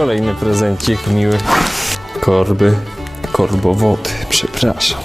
Kolejny prezencik miły. Korby. Korbowody, przepraszam.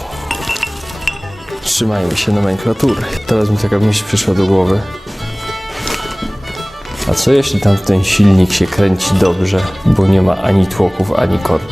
Trzymajmy się nomenklatury. Teraz mi taka myśl przyszła do głowy. A co jeśli tam ten silnik się kręci dobrze, bo nie ma ani tłoków, ani korb?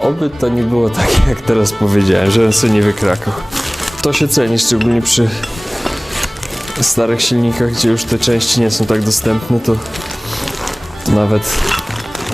Oby to nie było takie, jak teraz powiedziałem, że on sobie nie wykrakał. To się ceni, szczególnie przy starych silnikach, gdzie już te części nie są tak dostępne, to nawet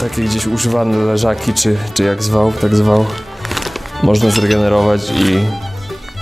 takie gdzieś używane leżaki, czy, czy jak zwał, tak zwał, można zregenerować i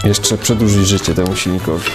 jeszcze przedłużyć życie temu silnikowi.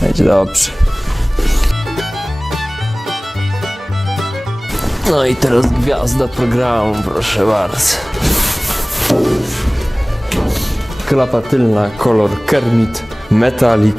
Będzie dobrze. No i teraz gwiazda programu, proszę bardzo. Klapa tylna, kolor Kermit, Metallic,